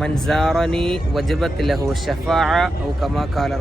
മൻസാറനി വജബത്തിലഹു ലഹു ഔ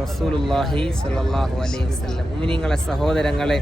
റസൂലുല്ലാഹി സല്ലാഹു അലൈഹി വസ്ലം ഉമിനിങ്ങളെ സഹോദരങ്ങളെ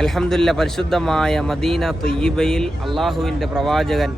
അലഹമുല്ല പരിശുദ്ധമായ മദീന തൊയ്യബയിൽ അള്ളാഹുവിന്റെ പ്രവാചകൻ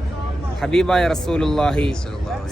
ഹബീബായ റസൂലുല്ലാഹി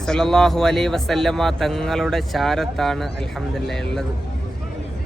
സലല്ലാഹു അലൈ വസല്ലമ തങ്ങളുടെ ചാരത്താണ് അലഹമുല്ല ഉള്ളത്.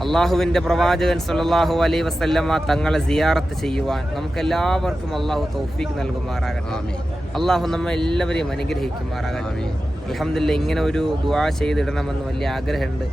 അള്ളാഹുവിന്റെ പ്രവാചകൻ സല്ലാഹു അലൈ വസല്ലമ തങ്ങളെ സിയാറത്ത് ചെയ്യുവാൻ നമുക്കെല്ലാവർക്കും അള്ളാഹു തൗഫീഖ് നൽകുമാറാകട്ടെ. അള്ളാഹു നമ്മൾ എല്ലാവരെയും അനുഗ്രഹിക്കുമാറാകട്ടെ. അൽഹംദുലില്ലാ ഇങ്ങനെ ഒരു ദുവാ ചെയ്തിടണമെന്ന് വലിയ ആഗ്രഹമുണ്ട്.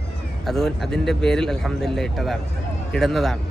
അത് അതിന്റെ പേരിൽ അലഹമില്ല ഇട്ടതാണ് ഇടുന്നതാണ്.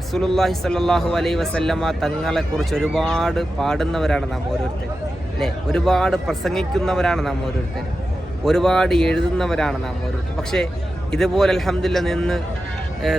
റസൂലുള്ളാഹി സല്ലാഹു അലൈഹി വസല്ലമ തങ്ങളെക്കുറിച്ച് ഒരുപാട് പാടുന്നവരാണ് നാം ഓരോരുത്തരും അല്ലേ? ഒരുപാട് പ്രസംഗിക്കുന്നവരാണ് നാം ഓരോരുത്തരും ഒരുപാട് എഴുതുന്നവരാണ് നാം ഓരോരുത്തരും. പക്ഷേ ഇതുപോലെ അലഹമില്ല നിന്ന്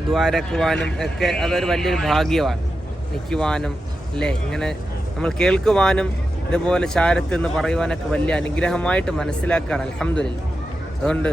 ദ്വാരക്കുവാനും ഒക്കെ അതൊരു വലിയൊരു ഭാഗ്യമാണ്. നിൽക്കുവാനും അല്ലേ? ഇങ്ങനെ നമ്മൾ കേൾക്കുവാനും ഇതുപോലെ ചാരത്ത് എന്ന് പറയുവാനൊക്കെ വലിയ അനുഗ്രഹമായിട്ട് മനസ്സിലാക്കുകയാണ് അൽഹംദുലില്ലാ അതുകൊണ്ട്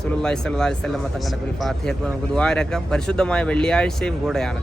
സുലുല്ലാഹി അലൈഹി വസല്ലമ തങ്ങളുടെ ഒരു ഫാത്തിഹക്ക് നമുക്ക് ദ്വാരക്കാം പരിശുദ്ധമായ വെള്ളിയാഴ്ചയും കൂടെയാണ്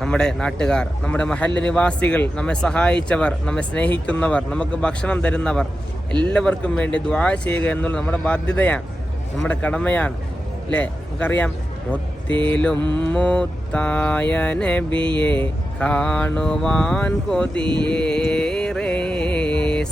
നമ്മുടെ നാട്ടുകാർ നമ്മുടെ മഹല്ല് നിവാസികൾ നമ്മെ സഹായിച്ചവർ നമ്മെ സ്നേഹിക്കുന്നവർ നമുക്ക് ഭക്ഷണം തരുന്നവർ എല്ലാവർക്കും വേണ്ടി ദ്വാ ചെയ്യുക എന്നുള്ള നമ്മുടെ ബാധ്യതയാണ് നമ്മുടെ കടമയാണ്. അല്ലേ? നമുക്കറിയാം മുത്തിലും മുത്തായ നബിയെ കാണുവാൻ കൊതിയേറെ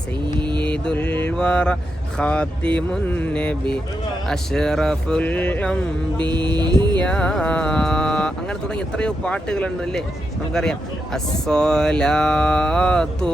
സയ്യിദുൽ വറ ഖാത്തിമുൻ നബി അഷ്റഫുൽ അംബിയ. അങ്ങനെ തുടങ്ങി എത്രയോ പാട്ടുകളുണ്ട് അല്ലേ? നമുക്കറിയാം. അസ്സലാത്തു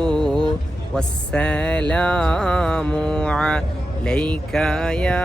വസ്സലാമു അലൈക യാ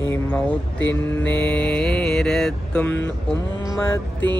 ഈ മൗത്തിൻ നേരത്തും ഉമ്മത്തി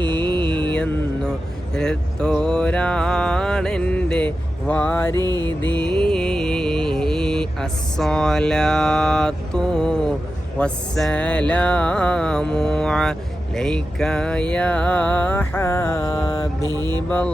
എന്നു രത്തോരാണെൻ്റെ വാരിദി അസ്സലാത്തു വസ്സലാമു അലൈക യാ ഹബീബല്ലാഹ്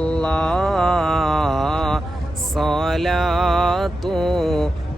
صلاة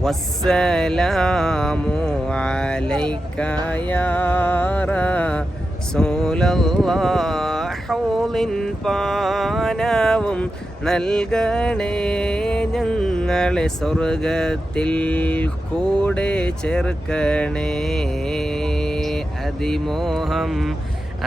വസ്സലാമു അലൈക യാ പാനവും നൽകണേ ഞങ്ങളെ സ്വർഗത്തിൽ കൂടെ ചേർക്കണേ. അതിമോഹം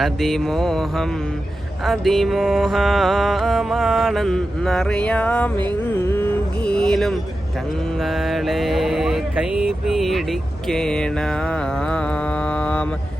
അതിമോഹം അതിമോഹമാണെന്നറിയാമെങ്കിലും തങ്ങളെ കൈപിടിക്കണം.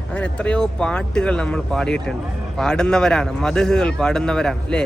അങ്ങനെ എത്രയോ പാട്ടുകൾ നമ്മൾ പാടിയിട്ടുണ്ട്. പാടുന്നവരാണ് മധുഹുകൾ പാടുന്നവരാണ് അല്ലേ?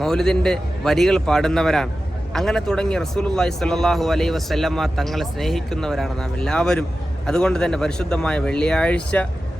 മൗലിദിന്റെ വരികൾ പാടുന്നവരാണ്. അങ്ങനെ തുടങ്ങി റസൂലുള്ളാഹി സ്വല്ലല്ലാഹു അലൈഹി വസല്ലമ തങ്ങളെ സ്നേഹിക്കുന്നവരാണ് നാം എല്ലാവരും. അതുകൊണ്ട് തന്നെ പരിശുദ്ധമായ വെള്ളിയാഴ്ച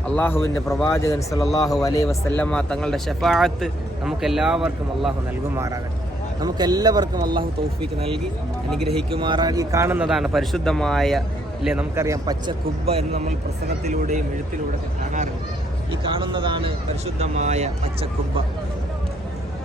അള്ളാഹുവിന്റെ പ്രവാചകൻ സല്ലാഹു അലൈഹി വസല്ലമ തങ്ങളുടെ ഷഫാഅത്ത് നമുക്കെല്ലാവർക്കും അള്ളാഹു നൽകുമാറാകട്ടെ. നമുക്കെല്ലാവർക്കും അള്ളാഹു തോഫിക്ക് നൽകി അനുഗ്രഹിക്കുമാറാകി. കാണുന്നതാണ് പരിശുദ്ധമായ അല്ലേ നമുക്കറിയാം പച്ച കുബ്ബ എന്ന് നമ്മൾ പ്രസംഗത്തിലൂടെയും എഴുത്തിലൂടെയൊക്കെ കാണാറുണ്ട്. ഈ കാണുന്നതാണ് പരിശുദ്ധമായ പച്ച കുബ്ബ.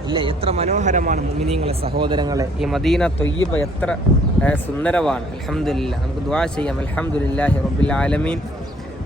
അല്ലേ എത്ര മനോഹരമാണ് മുമിനീങ്ങളെ സഹോദരങ്ങളെ. ഈ മദീന തൊയ്യബ എത്ര സുന്ദരമാണ്. അലഹമില്ല നമുക്ക് ദ്വാ ചെയ്യാം. അൽഹംദുലില്ലാഹി റബ്ബിൽ ആലമീൻ.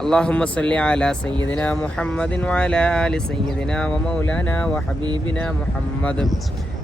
اللهم صل على سيدنا محمد وعلى آل سيدنا ومولانا وحبيبنا محمد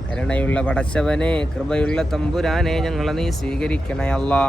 കരുണയുള്ള പടച്ചവനെ കൃപയുള്ള തമ്പുരാനെ ഞങ്ങളെ നീ സ്വീകരിക്കണേ അല്ലാ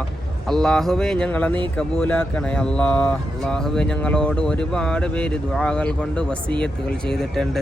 അള്ളാഹുവെ ഞങ്ങളെ നീ കബൂലാക്കണേ അല്ലാ അള്ളാഹുവെ ഞങ്ങളോട് ഒരുപാട് പേര് ദുആകൾ കൊണ്ട് വസീയത്തുകൾ ചെയ്തിട്ടുണ്ട്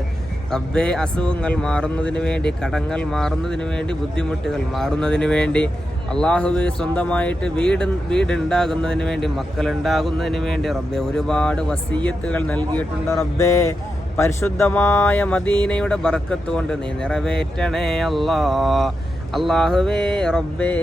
റബ്ബേ അസുഖങ്ങൾ മാറുന്നതിന് വേണ്ടി കടങ്ങൾ മാറുന്നതിന് വേണ്ടി ബുദ്ധിമുട്ടുകൾ മാറുന്നതിന് വേണ്ടി അള്ളാഹുവെ സ്വന്തമായിട്ട് വീട് വീടുണ്ടാകുന്നതിന് വേണ്ടി മക്കളുണ്ടാകുന്നതിന് വേണ്ടി റബ്ബെ ഒരുപാട് വസീയത്തുകൾ നൽകിയിട്ടുണ്ട് റബ്ബേ. പരിശുദ്ധമായ മദീനയുടെ ബർക്കത്ത് കൊണ്ട് നീ നിറവേറ്റണേ അല്ലാ. അള്ളാഹുവേ റബ്ബേ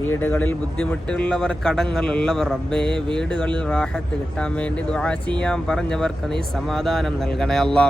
വീടുകളിൽ ബുദ്ധിമുട്ടുള്ളവർ കടങ്ങളുള്ളവർ റബ്ബേ വീടുകളിൽ റാഹത്ത് കിട്ടാൻ വേണ്ടി ദുആ ചെയ്യാൻ പറഞ്ഞവർക്ക് നീ സമാധാനം നൽകണേ അല്ലാ.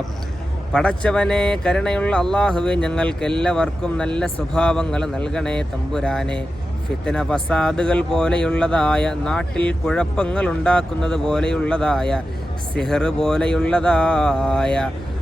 പടച്ചവനെ കരുണയുള്ള അള്ളാഹുവെ ഞങ്ങൾക്ക് എല്ലാവർക്കും നല്ല സ്വഭാവങ്ങൾ നൽകണേ തമ്പുരാനെ. ഫിത്തന ഫസാദുകൾ പോലെയുള്ളതായ നാട്ടിൽ കുഴപ്പങ്ങൾ ഉണ്ടാക്കുന്നത് പോലെയുള്ളതായ സിഹർ പോലെയുള്ളതായ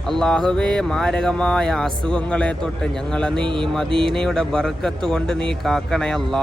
അള്ളാഹുവേ മാരകമായ അസുഖങ്ങളെ തൊട്ട് ഞങ്ങളെ നീ ഈ മദീനയുടെ ബർക്കത്ത് കൊണ്ട് നീ കാക്കണയല്ല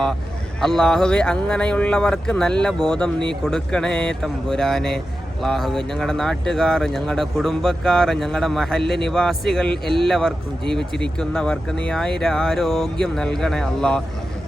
അള്ളാഹുവേ അങ്ങനെയുള്ളവർക്ക് നല്ല ബോധം നീ കൊടുക്കണേ തമ്പുരാനെ. അള്ളാഹുവെ ഞങ്ങളുടെ നാട്ടുകാർ ഞങ്ങളുടെ കുടുംബക്കാർ ഞങ്ങളുടെ മഹല്ല് നിവാസികൾ എല്ലാവർക്കും ജീവിച്ചിരിക്കുന്നവർക്ക് നീ ആയിര ആരോഗ്യം നൽകണേ അല്ലാ.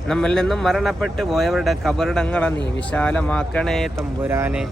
നമ്മിൽ നിന്നും മരണപ്പെട്ടു പോയവരുടെ കബറിടങ്ങളെ നീ വിശാലമാക്കണേ തമ്പുരാനെ.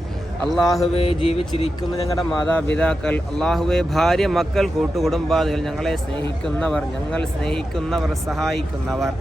അള്ളാഹുവെ ജീവിച്ചിരിക്കുന്ന ഞങ്ങളുടെ മാതാപിതാക്കൾ. അള്ളാഹുവെ ഭാര്യ മക്കൾ കൂട്ടുകുടുംബാദികൾ ഞങ്ങളെ സ്നേഹിക്കുന്നവർ ഞങ്ങൾ സ്നേഹിക്കുന്നവർ സഹായിക്കുന്നവർ.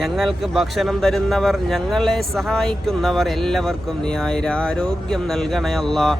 ഞങ്ങൾക്ക് ഭക്ഷണം തരുന്നവർ ഞങ്ങളെ സഹായിക്കുന്നവർ. എല്ലാവർക്കും നീ ആരോഗ്യം അള്ളാ.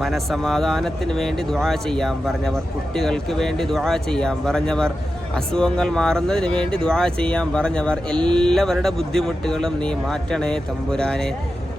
മനസമാധാനത്തിന് വേണ്ടി ദുആ ചെയ്യാൻ പറഞ്ഞവർ കുട്ടികൾക്ക് വേണ്ടി ദുആ ചെയ്യാൻ പറഞ്ഞവർ. അസുഖങ്ങൾ മാറുന്നതിന് വേണ്ടി ദുആ ചെയ്യാൻ പറഞ്ഞവർ എല്ലാവരുടെ ബുദ്ധിമുട്ടുകളും നീ മാറ്റണേ തമ്പുരാനെ.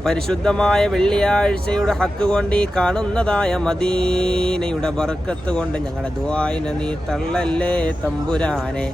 പരിശുദ്ധമായ വെള്ളിയാഴ്ചയുടെ ഹക്ക് കൊണ്ട് ഈ കാണുന്നതായ മദീനയുടെ ബർക്കത്ത് കൊണ്ട് ഞങ്ങളുടെ ദുആയിനെ നീ തള്ളല്ലേ തമ്പുരാനെ.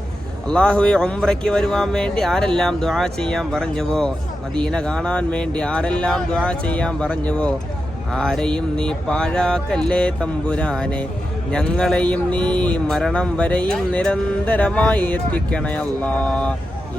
അള്ളാഹുവെ ഉംറയ്ക്ക് വരുവാൻ വേണ്ടി ആരെല്ലാം ദുആ ചെയ്യാൻ പറഞ്ഞുവോ? മദീന കാണാൻ വേണ്ടി ആരെല്ലാം ദുആ ചെയ്യാൻ പറഞ്ഞുവോ? ആരെയും നീ പാഴാക്കല്ലേ തമ്പുരാനെ. ഞങ്ങളെയും നീ മരണം വരെയും നിരന്തരമായി എത്തിക്കണയല്ല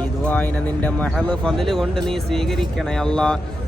ഈ ദുആയിനെ നിന്റെ മഹൽ ഫതിൽ കൊണ്ട് നീ സ്വീകരിക്കണയല്ല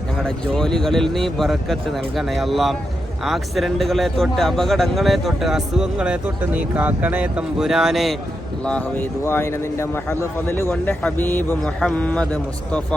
ഞങ്ങളുടെ ജോലികളിൽ നീ ബറക്കത്ത് നൽകണയല്ല ആക്സിഡന്റുകളെ തൊട്ട് അപകടങ്ങളെ തൊട്ട് അസുഖങ്ങളെ തൊട്ട് നീ കാക്കണേ തമ്പുരാനെ. അള്ളാഹു ദുആയിനെ നിന്റെ മഹൽ ഫതിൽ കൊണ്ട് ഹബീബ് മുഹമ്മദ് മുസ്തഫ.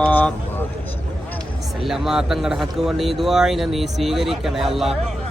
സല്ലമാ തങ്ങളുടെ ഹക്ക് കൊണ്ട് ഈ ദുആയിനെ നീ സ്വീകരിക്കണേ അല്ല.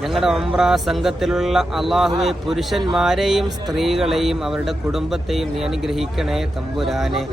ഞങ്ങളുടെ ഒമ്ര സംഘത്തിലുള്ള അള്ളാഹുവെ പുരുഷന്മാരെയും സ്ത്രീകളെയും അവരുടെ കുടുംബത്തെയും നീ അനുഗ്രഹിക്കണേ തമ്പുരാനെ.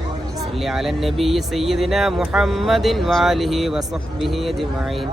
മുഹമ്മദിൻ വാലിഹി വസഹ്ബിഹി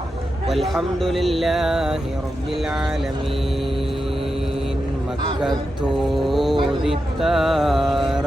വൽഹംദുലില്ലാഹി റബ്ബിൽ ആലമീൻ. മക്കത്തോദിത്ത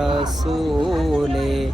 റസൂലേ.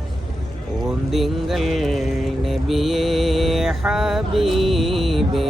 ഓന്തിങ്കൾ നബിയേ ഹബീബേ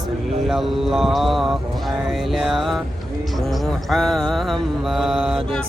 സല്ലല്ലാഹു അലാ മുഹമ്മദ്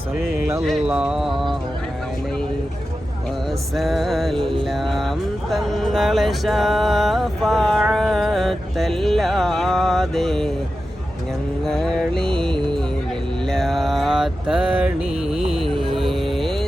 സല്ലല്ലാഹു അലൈഹി വസല്ലം. തങ്ങളെ ഷാഫാഅത്തല്ലാതെ ഞങ്ങളിലില്ലാത്തണീ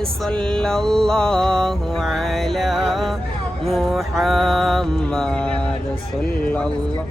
صلى الله على محمد صلى الله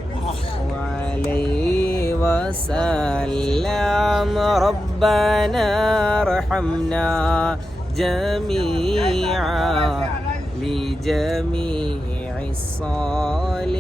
عليه وسلم. ربنا ارحمنا جميعا لجميع الصالحات.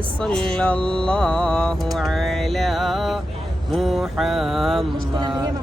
صلى الله على محمد.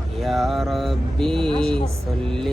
يا ربي صل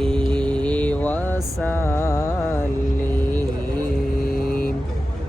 وسلم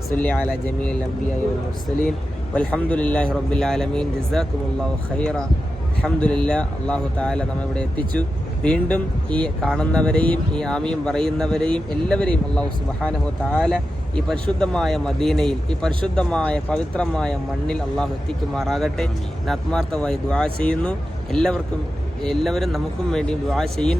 صل على جميع الأنبياء والمرسلين والحمد لله رب العالمين جزاكم الله خيرا അലഹമുല്ല അള്ളാഹു താല നമ്മെ ഇവിടെ എത്തിച്ചു വീണ്ടും ഈ കാണുന്നവരെയും ഈ ആമിയും പറയുന്നവരെയും എല്ലാവരെയും അള്ളാഹു സുബാനഹു താല ഈ പരിശുദ്ധമായ മദീനയിൽ ഈ പരിശുദ്ധമായ പവിത്രമായ മണ്ണിൽ അള്ളാഹു എത്തിക്കുമാറാകട്ടെ എന്ന് ആത്മാർത്ഥമായി ദ്വാ ചെയ്യുന്നു എല്ലാവർക്കും എല്ലാവരും നമുക്കും വേണ്ടി ദുആ ചെയ്യും.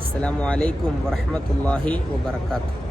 അസ്സലാമു അലൈക്കും വറഹ്മത്തുള്ളാഹി വബർക്കാത്തു